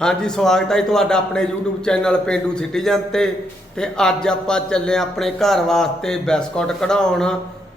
ਹਾਂਜੀ, ਸਵਾਗਤ ਹੈ ਜੀ ਤੁਹਾਡਾ ਆਪਣੇ YouTube ਚੈਨਲ ਪਿੰਡੂ ਸਿਟੀਜ਼ਨ ਤੇ। ਤੇ ਅੱਜ ਆਪਾਂ ਚੱਲੇ ਆਪਣੇ ਘਰ ਵਾਸਤੇ ਬਿਸਕੁਟ ਕਢਾਉਣ,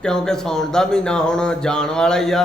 ਕਿਉਂਕਿ ਸੌਣ ਦਾ ਮਹੀਨਾ ਹੁਣ ਜਾਣ ਵਾਲਾ ਹੀ ਆ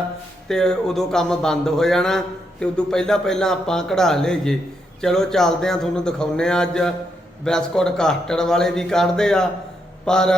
ਤੇ ਉਦੋਂ ਕੰਮ ਬੰਦ ਹੋ ਜਾਣਾ ਤੇ ਉਦੋਂ ਪਹਿਲਾਂ ਪਹਿਲਾਂ ਆਪਾਂ ਕਢਾ ਲਈਏ। ਚਲੋ, ਚੱਲਦੇ ਆ ਤੁਹਾਨੂੰ ਦਿਖਾਉਨੇ ਆ ਅੱਜ। ਬਿਸਕੁਟ ਕਾਸਟਰਡ ਵਾਲੇ ਵੀ ਕੱਢਦੇ ਆ, ਪਰ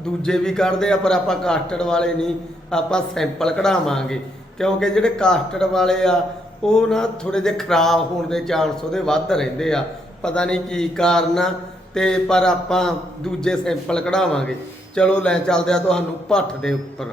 ਦੂਜੇ ਵੀ ਕੱਢਦੇ ਆ, ਪਰ ਆਪਾਂ ਕਾਸਟਰਡ ਵਾਲੇ ਨਹੀਂ, ਆਪਾਂ ਸੈਂਪਲ ਕਢਾਵਾਂਗੇ। ਕਿਉਂਕਿ ਜਿਹੜੇ ਕਾਸਟਰਡ ਵਾਲੇ ਆ ਉਹ ਨਾ ਥੋੜੇ ਜਿਹੇ ਖਰਾਬ ਹੋਣ ਦੇ ਚਾਂਸ ਉਹਦੇ ਵੱਧ ਰਹਿੰਦੇ ਆ। ਪਤਾ ਨਹੀਂ ਕੀ ਕਾਰਨ ਆ ਤੇ ਪਰ ਆਪਾਂ ਦੂਜੇ ਸੈਂਪਲ ਕਢਾਵਾਂਗੇ। ਚਲੋ ਲੈ ਚੱਲਦੇ ਆ ਤੁਹਾਨੂੰ ਭੱਠ ਦੇ ਉੱਪਰ।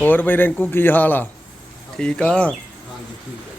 ਹੋਰ ਬਈ ਰਿੰਕੂ ਕੀ ਹਾਲ ਆ? ਠੀਕ ਆ? ਹਾਂਜੀ ਠੀਕ ਹੈ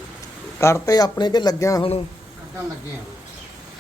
ਕਰਤੇ ਆਪਣੇ ਕੇ ਲੱਗਿਆ ਹੁਣ? ਕੱਢਣ ਲੱਗੇ ਆ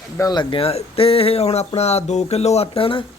ਕੱਢਣ ਲੱਗਿਆ। ਤੇ ਇਹ ਹੁਣ ਆਪਣਾ 2 ਕਿਲੋ ਆਟਾ ਨਾ? ਹਾਂ 2 ਕਿਲੋ ਆਟਾ ਦਾ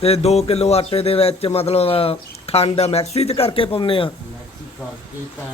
ਤੇ 2 ਕਿਲੋ ਆਟੇ ਦੇ ਵਿੱਚ ਮਤਲਬ ਖੰਡ ਮੈਕਸੀ ਚ ਕਰਕੇ ਪਾਉਨੇ ਆ? ਮੈਕਸੀ ਕਰਕੇ ਤਾਂ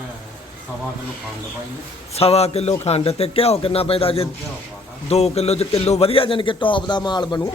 ਸਵਾ ਕਿਲੋ ਖੰਡ ਪਾਈ ਨੇ ਸਵਾ ਕਿਲੋ ਖੰਡ ਤੇ ਘਿਓ ਕਿੰਨਾ ਪੈਂਦਾ ਜੇ ਘਿਓ ਪਾਤਾ 2 ਕਿਲੋ ਚ ਕਿਲੋ ਵਧੀਆ ਜਾਨੀ ਕਿ ਟੌਪ ਦਾ ਮਾਲ ਬਣੂ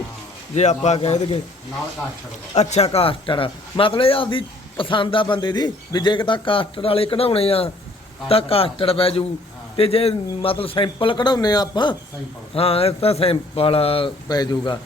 ਜੇ ਆਪਾਂ ਕਹਿ ਦਈਏ। ਨਾਲ ਅੱਛਾ ਕਾਸਟਰ ਮਤਲਬ ਇਹ ਆਪਦੀ ਪਸੰਦ ਆ ਬੰਦੇ ਦੀ ਵੀ ਜੇ ਕਿਤਾ ਕਾਸਟਰ ਵਾਲੇ ਕਢਾਉਣੇ ਆ ਤਾਂ ਕਾਸਟਰ ਪੈ ਜੂ। ਤੇ ਜੇ ਮਤਲਬ ਸੈਂਪਲ ਕਢਾਉਨੇ ਆ ਆਪਾਂ ਹਾਂ ਇਹ ਤਾਂ ਸੈਂਪਲ ਪੈ ਜਾਊਗਾ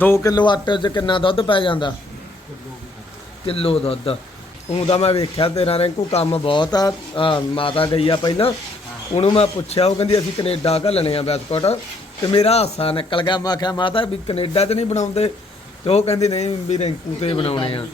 2 ਕਿਲੋ ਆਟੇ 'ਚ ਕਿੰਨਾ ਦੁੱਧ ਪੈ ਜਾਂਦਾ? ਕਿਲੋ ਦੁੱਧ। ਉਹਦਾ ਮੈਂ ਵੇਖਿਆ ਤੇਰਾ ਰਿੰਕੂ, ਕੰਮ ਬਹੁਤ ਆ। ਆਹ ਮਾਤਾ ਗਈ ਆ ਪਹਿਲਾਂ। ਉਹਨੂੰ ਮੈਂ ਪੁੱਛਿਆ, ਉਹ ਕਹਿੰਦੀ, ਅਸੀਂ ਕੈਨੇਡਾ ਘੱਲਣੇ ਆ ਬਿਸਕੁਟ। ਤੇ ਮੇਰਾ ਹਾਸਾ ਨਿਕਲ ਗਿਆ। ਮੈਂ ਆਖਿਆ, ਮਾਤਾ, ਵੀ ਕੈਨੇਡਾ 'ਚ ਨਹੀਂ ਬਣਾਉਂਦੇ? ਤੇ ਉਹ ਕਹਿੰਦੀ, ਨਹੀਂ, ਵੀ ਰਿੰਕੂ ਤੇ ਬਣਾਉਣੇ ਆ।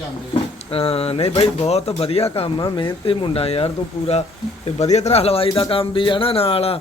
ਹਾਂ ਨਹੀਂ ਬਈ, ਬਹੁਤ ਵਧੀਆ ਕੰਮ ਆ। ਮਿਹਨਤੀ ਮੁੰਡਾ ਯਾਰ ਤੂੰ ਪੂਰਾ। ਤੇ ਵਧੀਆ ਤਰ੍ਹਾਂ ਹਲਵਾਈ ਦਾ ਕੰਮ ਵੀ ਆ ਨਾ ਨਾਲ ਆ।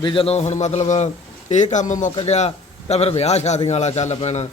ਵੀ ਜਦੋਂ ਹੁਣ ਮਤਲਬ ਇਹ ਕੰਮ ਮੁੱਕ ਗਿਆ ਤਾਂ ਫਿਰ ਵਿਆਹ ਸ਼ਾਦੀਆਂ ਵਾਲਾ ਚੱਲ ਪੈਣਾ।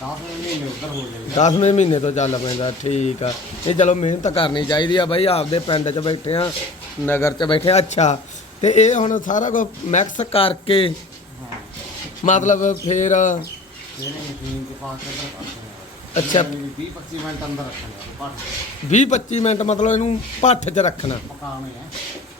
10 ਮਹੀਨੇ ਉੱਧਰ ਹੋ ਜਾਏ 10ਵੇਂ ਮਹੀਨੇ ਤੋਂ ਚੱਲ ਪੈਂਦਾ ਠੀਕ ਆ। ਇਹ ਚਲੋ ਮਿਹਨਤ ਕਰਨੀ ਚਾਹੀਦੀ ਆ ਬਾਈ ਆਪਦੇ ਪਿੰਡ 'ਚ ਬੈਠੇ ਆ ਨਗਰ 'ਚ ਬੈਠੇ ਆ ਅੱਛਾ। ਤੇ ਇਹ ਹੁਣ ਸਾਰਾ ਕੁਝ ਮਿਕਸ ਕਰਕੇ ਮਤਲਬ ਫਿਰ ਅੱਛਾ। 20 25 ਮਿੰਟ ਅੰਦਰ ਰੱਖਣਾ ਪੱਟ 20 25 ਮਿੰਟ ਮਤਲਬ ਇਹਨੂੰ ਭੱਠ 'ਚ ਰੱਖਣਾ। ਪਕਾਉਣੇ ਆ।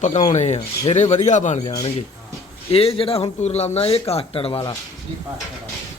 ਪਕਾਉਣੇ ਆ ਫਿਰ ਇਹ ਵਧੀਆ ਬਣ ਜਾਣਗੇ। ਇਹ ਜਿਹੜਾ ਹੁਣ ਤੂੰ ਲਾਉਣਾ ਇਹ ਕਾਸਟਰਡ ਵਾਲਾ। ਇਹ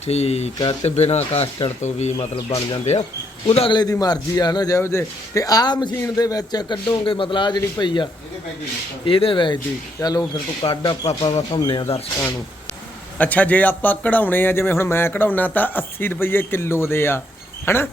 ਠੀਕ ਆ ਤੇ ਬਿਨਾ ਕਾਸਟਰਡ ਤੋਂ ਵੀ ਮਤਲਬ ਬਣ ਜਾਂਦੇ ਆ। ਉਹਦਾ ਅਗਲੇ ਦੀ ਮਰਜ਼ੀ ਆ ਨਾ ਜਿਹੋ ਜੇ ਤੇ ਆਹ ਮਸ਼ੀਨ ਦੇ ਵਿੱਚ ਕੱਢੋਗੇ ਮਤਲਬ ਆ ਜਿਹੜੀ ਪਈ ਆ। ਇਹਦੇ ਵਿੱਚ ਦੀ। ਚਲੋ ਫਿਰ ਤੂੰ ਕੱਢ ਆਪਾਂ ਆਪਾਂ ਵਿਖਾਉਂਦੇ ਆ ਦਰਸ਼ਕਾਂ ਨੂੰ। ਅੱਛਾ ਜੇ ਆਪਾਂ ਕਢਾਉਣੇ ਆ ਜਿਵੇਂ ਹੁਣ ਮੈਂ ਕਢਾਉਣਾ ਤਾਂ 80 ਰੁਪਏ ਕਿਲੋ ਦੇ ਆ ਹਨਾ?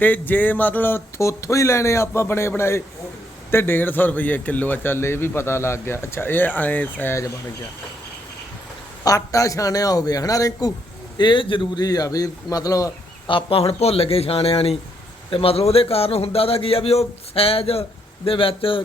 ਤੇ ਜੇ ਮਤਲਬ ਥੋਥੋਂ ਹੀ ਲੈਣੇ ਆ ਆਪਾਂ ਬਣੇ ਬਣਾਏ ਤੇ 150 ਰੁਪਏ ਕਿਲੋ ਆ। ਚੱਲ ਇਹ ਵੀ ਪਤਾ ਲੱਗ ਗਿਆ। ਅੱਛਾ ਇਹ ਐ ਸਾਈਜ਼ ਬਣ ਗਿਆ। ਆਟਾ ਛਾਣਿਆ ਹੋਵੇ, ਹਨਾ ਰਿੰਕੂ? ਇਹ ਜ਼ਰੂਰੀ ਆ ਵੀ ਮਤਲਬ ਆਪਾਂ ਹੁਣ ਭੁੱਲ ਗਏ ਛਾਣਿਆ ਨਹੀਂ। ਤੇ ਮਤਲਬ ਉਹਦੇ ਕਾਰਨ ਹੁੰਦਾ ਤਾਂ ਕੀ ਆ ਵੀ ਉਹ ਸਾਈਜ਼ ਦੇ ਵਿੱਚ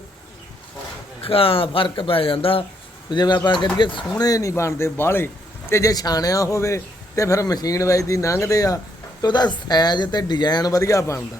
ਕਾ ਫ਼ਰਕ ਪੈ ਜਾਂਦਾ। ਜਿਵੇਂ ਆਪਾਂ ਕਰੀਏ ਸੋਹਣੇ ਨਹੀਂ ਬਣਦੇ ਬਾਹਲੇ, ਤੇ ਜੇ ਛਾਣਿਆ ਹੋਵੇ ਤੇ ਫਿਰ ਮਸ਼ੀਨ ਵਿੱਚ ਦੀ ਲੰਘਦੇ ਆ, ਤੇ ਉਹਦਾ ਸਾਈਜ਼ ਤੇ ਡਿਜ਼ਾਈਨ ਵਧੀਆ ਬਣਦਾ।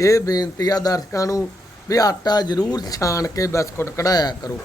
ਇਹ ਬੇਨਤੀ ਆ ਦਰਸ਼ਕਾਂ ਨੂੰ ਵੀ ਆਟਾ ਜ਼ਰੂਰ ਛਾਣ ਕੇ ਬਿਸਕੁਟ ਕਢਾਇਆ ਕਰੋ।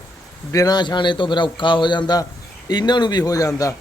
ਬਿਨਾਂ ਛਾਣੇ ਤੋਂ ਫਿਰ ਔਖਾ ਹੋ ਜਾਂਦਾ। ਇਹਨਾਂ ਨੂੰ ਵੀ ਹੋ ਜਾਂਦਾ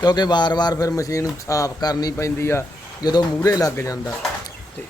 ਕਿਉਂਕਿ ਵਾਰ-ਵਾਰ ਫਿਰ ਮਸ਼ੀਨ ਨੂੰ ਸਾਫ਼ ਕਰਨੀ ਪੈਂਦੀ ਆ ਜਦੋਂ ਮੂਹਰੇ ਲੱਗ ਜਾਂਦਾ। ਤੇ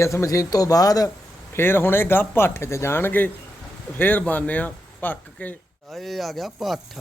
ਇਸ ਮਸ਼ੀਨ ਤੋਂ ਬਾਅਦ ਫਿਰ ਹੁਣ ਇਹ ਗਾਂ ਭੱਠ 'ਚ ਜਾਣਗੇ ਫਿਰ ਬਾਨੇ ਆ ਪੱਕ ਕੇ। ਆ ਇਹ ਆ ਗਿਆ ਭੱਠ।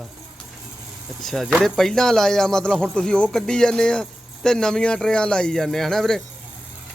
ਅੱਛਾ ਜਿਹੜੇ ਪਹਿਲਾਂ ਲਾਏ ਆ ਮਤਲਬ ਹੁਣ ਤੁਸੀਂ ਉਹ ਕੱਢੀ ਜਾਂਦੇ ਆ ਤੇ ਨਵੀਆਂ ਟਰੇਆਂ ਲਾਈ ਜਾਂਦੇ ਆ ਹਨਾ ਵੀਰੇ?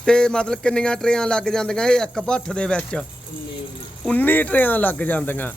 ਤੇ ਮਤਲਬ ਕਿੰਨੀਆਂ ਟਰੇਆਂ ਲੱਗ ਜਾਂਦੀਆਂ? ਇਹ ਇੱਕ ਭੱਠ ਦੇ ਵਿੱਚ। 19 ਟਰੇਆਂ ਲੱਗ ਜਾਂਦੀਆਂ।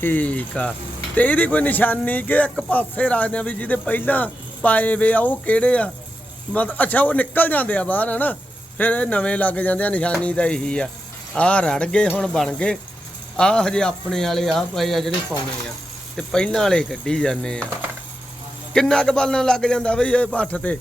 ਠੀਕ ਆ। ਤੇ ਇਹਦੀ ਕੋਈ ਨਿਸ਼ਾਨੀ ਕਿ ਇੱਕ ਪਾਸੇ ਰੱਖਦੇ ਆ ਵੀ ਜਿਹਦੇ ਪਹਿਲਾਂ ਪਾਏ ਵੇ ਆ, ਉਹ ਕਿਹੜੇ ਆ? ਮਤਲਬ ਅੱਛਾ, ਉਹ ਨਿਕਲ ਜਾਂਦੇ ਆ ਬਾਹਰ, ਹਨਾ? ਫਿਰ ਇਹ ਨਵੇਂ ਲੱਗ ਜਾਂਦੇ ਆ, ਨਿਸ਼ਾਨੀ ਤਾਂ ਇਹੀ ਆ। ਆਹ ਰੜ ਗਏ, ਹੁਣ ਬਣ ਗਏ। ਆਹ ਹਜੇ ਆਪਣੇ ਵਾਲੇ ਆ ਪਏ ਆ, ਜਿਹੜੇ ਪਾਉਣੇ ਆ। ਤੇ ਪਹਿਲਾਂ ਵਾਲੇ ਕੱਢੀ ਜਾਂਦੇ ਆ। ਕਿੰਨਾ ਕੁ ਬਾਲਣ ਲੱਗ ਜਾਂਦਾ ਬਈ ਇਹ ਪੱਠ ਤੇ?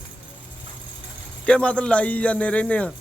ਕਿ ਮਤਲਬ ਲਾਈ ਜਾਂਦੇ ਰਹਿੰਦੇ ਆ।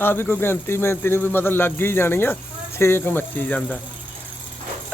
ਆ ਵੀ ਕੋਈ ਗਿਣਤੀ ਮਿਹਨਤੀ ਨਹੀਂ ਵੀ ਮਤਲਬ ਲੱਗ ਹੀ ਜਾਣੀ ਆ। ਛੇਕ ਮੱਚੀ ਜਾਂਦਾ।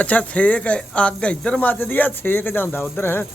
ਅੱਛਾ, ਸੇਕ ਅੱਗ ਇੱਧਰ ਮੱਚਦੀ ਆ ਸੇਕ ਜਾਂਦਾ ਉਧਰ, ਹੈ।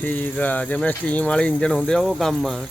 ਠੀਕ ਆ, ਜਿਵੇਂ ਸਟੀਮ ਵਾਲੇ ਇੰਜਨ ਹੁੰਦੇ ਆ, ਉਹ ਕੰਮ ਆ।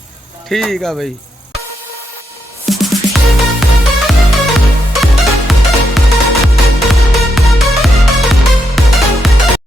ਠੀਕ ਆ ਬਈ।